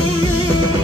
Mm-hmm.